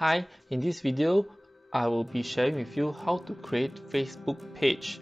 Hi, in this video, I will be sharing with you how to create Facebook page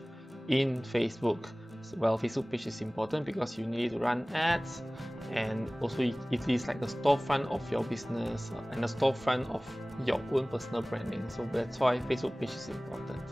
in Facebook. Well, Facebook page is important because you need to run ads and also it is like the storefront of your business uh, and the storefront of your own personal branding. So that's why Facebook page is important.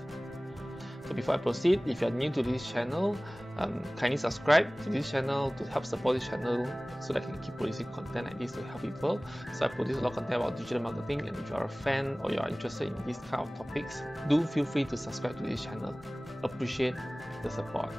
So before I proceed, if you are new to this channel, um, kindly subscribe to this channel to help support this channel so that I can keep producing content like this to help people. So I produce a lot of content about digital marketing and if you are a fan or you are interested in these kind of topics, do feel free to subscribe to this channel. Appreciate the support.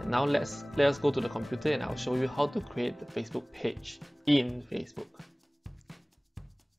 And now let's let us go to the computer and I'll show you how to create the Facebook page in Facebook.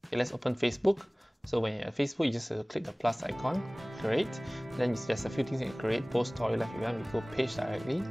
Okay, let's open Facebook. So when you're at Facebook, you just click the plus icon, create. Then there's a few things you can create, post story like you want, we go page directly.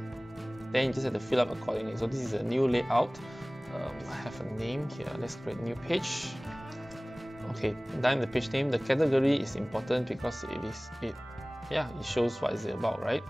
Then you just have to fill up accordingly. So this is a new layout. Um, I have a name here. Let's create a new page. Okay, done the page name. The category is important because it is it yeah, it shows what is it about, right?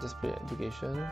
Just put education.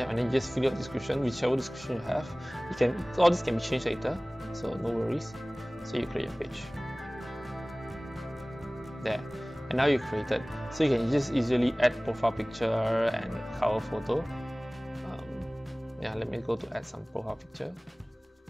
Yeah and then just fill out description whichever description you have. You can all this can be changed later so no worries. So you create your page. There. And now you created. So you can just easily add profile picture and cover photo. Um, yeah let me go to add some profile picture.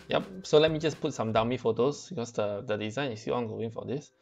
Yep so let me just put some dummy photos because the, the design is still ongoing for this.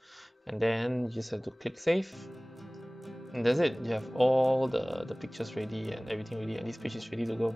And then you just have to click save and that's it. You have all the the pictures ready and everything ready and this page is ready to go.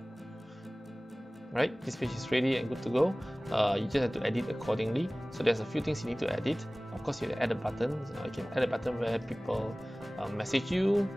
Right? This page is ready and good to go. Uh, you just have to edit accordingly. So there's a few things you need to edit. Of course you have to add a button you can add a button where people uh, message you.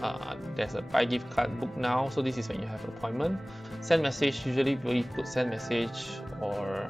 Uh, there's a buy gift card book now. So this is when you have appointment. Send message. Usually we put send message or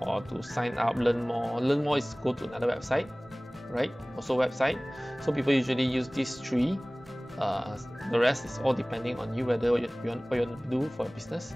or to sign up learn more. Learn more is go to another website right? Also website. So people usually use these three. Uh, the rest is all depending on you whether you want, what you want to do for your business.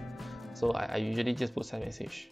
So I, I usually just put send message,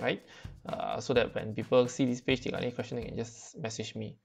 right? Uh, so that when people see this page, they got any question, they can just message me.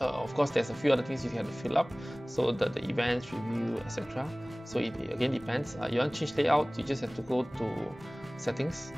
Uh, of course, there's a few other things you have to fill up. So the, the events, review, etc. So it again depends. Uh, you want to change layout, you just have to go to settings.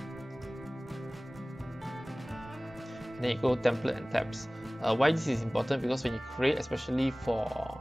And then you go template and tabs. Uh, why this is important because when you create, especially for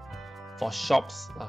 for shops, uh,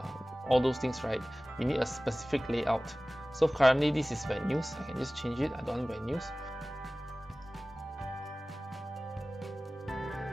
all those things, right? You need a specific layout. So currently this is venues. I can just change it. I don't want venues.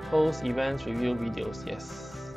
Post, events, review, videos. Yes.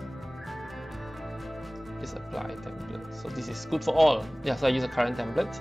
Just apply template. So this is good for all. Yeah. So I use a current template.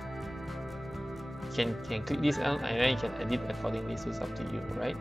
You can can click this and then you can edit accordingly. So it's up to you, right?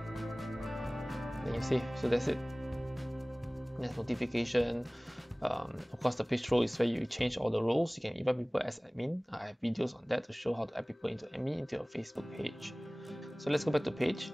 Then you save so that's it. There's notification. Um, of course the page role is where you change all the roles. You can invite people as admin. I have videos on that to show how to add people into admin into your Facebook page. So let's go back to page.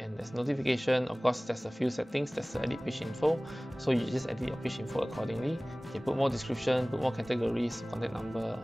And there's notification. Of course there's a few settings. There's the edit page info. So you just edit your page info accordingly. You can put more description put more categories contact number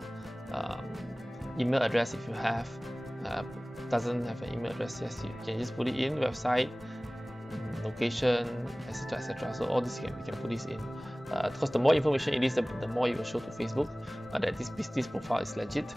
um, email address if you have uh, doesn't have an email address, yes, you can just put it in website, mm, location, etc. etc. So all this you can, we can put this in. Uh, because the more information it is, the, the more you will show to Facebook uh, that this business profile is legit.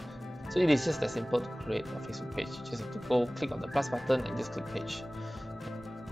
So it is just that simple to create a Facebook page. You just have to go click on the plus button and just click page.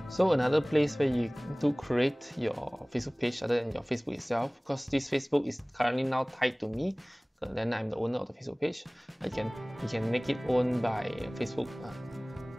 So another place where you do create your Facebook page other than your Facebook itself, because this Facebook is currently now tied to me, then I'm the owner of the Facebook page. I can you can make it owned by Facebook uh,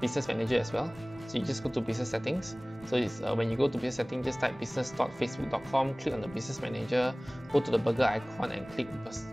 Business Manager as well. So you just go to Business Settings. So it's uh, when you go to Business Settings, just type business.facebook.com, click on the Business Manager, go to the burger icon and click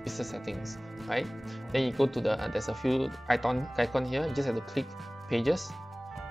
Business Settings, right? Then you go to the uh, there's a few icon icon here. You just have to click Pages.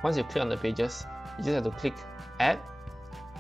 Once you click on the pages, you just have to click Add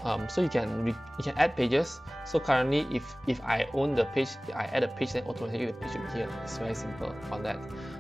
um, so you can you can add pages. So currently if if I own the page I add a page then automatically the page will be here. It's very simple on that.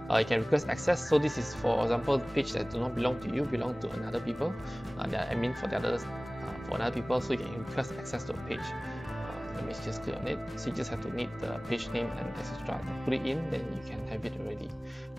Uh, you can request access. So this is for example page that do not belong to you belong to another people. Uh, that I mean for the others uh, for other people. So you can request access to a page. Uh, let me just click on it. So you just have to need the page name and etc put it in then you can have it already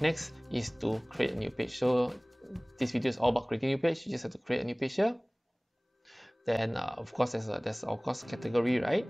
next is to create a new page. So this video is all about creating a new page. You just have to create a new page here then uh, of course there's a there's of course category right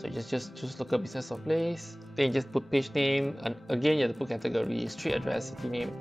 So you just, just choose local business or place, then you just put page name, and again you have to put category, street address, city name,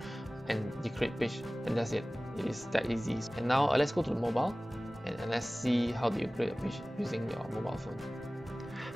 and you create page, and that's it. It is that easy. And now uh, let's go to the mobile, and, and let's see how do you create a page using your mobile phone.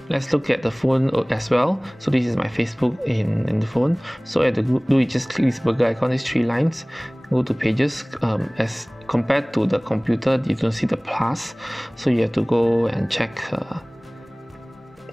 Let's look at the phone as well. So this is my Facebook in, in the phone. So I have do is just click this burger icon, these three lines, go to pages. Um, as compared to the computer, you don't see the plus. So you have to go and check, uh,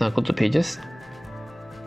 uh, go to pages.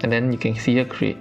And then you can see here create.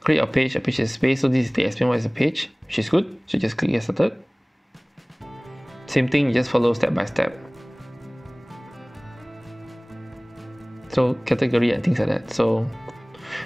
Create a page, a page is space. So this is the explain what is a page, which is good. So just click get started. Same thing, you just follow step by step. so category and things like that so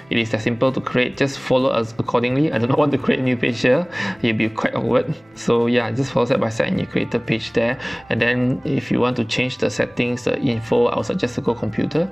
it is that simple to create. Just follow us accordingly. I do not know want to create a new page here. It'll be quite awkward. So yeah just follow step by step and you create a page there. And then if you want to change the settings the info i would suggest to go computer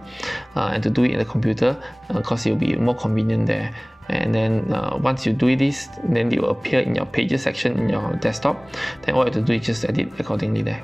uh, and to do it in the computer because uh, it'll be more convenient there. And then uh, once you do this then it will appear in your pages section in your desktop. Then all you have to do is just edit accordingly there.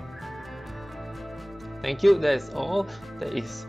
Thank you. That's all. That is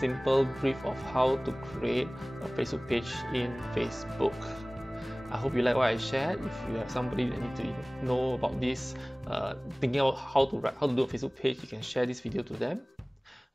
simple brief of how to create a Facebook page in Facebook. I hope you like what I shared. If you have somebody that need to know about this, uh, thinking about how to how to do a Facebook page, you can share this video to them.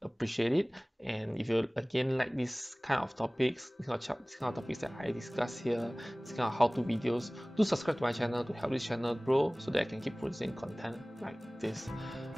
Appreciate it. And if you again like this kind of topics, this kind of, this kind of topics that I discuss here, this kind of how-to videos, do subscribe to my channel to help this channel grow so that I can keep producing content like this.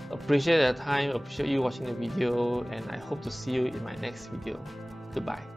Appreciate your time. Appreciate you watching the video and i hope to see you in my next video. Goodbye